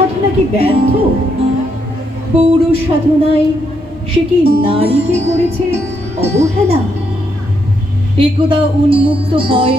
সাধনা কি ব্যর্থ? পৌরুষ সাধনায় সে কি নারীকে করেছে অবহেলা? একদা উন্মুক্ত হয়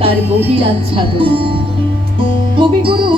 তার বহিরাচ্ছাদন কবিগুরু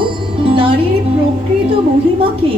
নারীর প্রকৃত মহিমাকে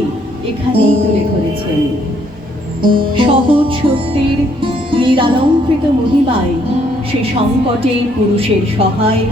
এখানেই তুলে ধরেছেন। সহজ সত্যের নিরালঙ্কৃত মহিমায় সে সংকটে পুরুষের সহায়,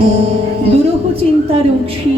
দুরূহ চিন্তার উৎসী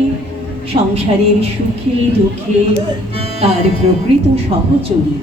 সংসারের সুখে দুঃখে তার প্রকৃত সহচরী।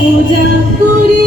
পূজা করি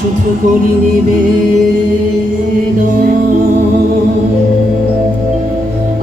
শুধু করি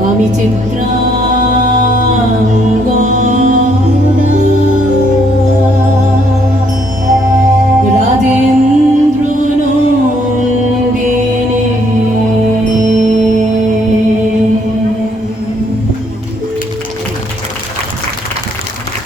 আমি চিত্রাঙ্গনা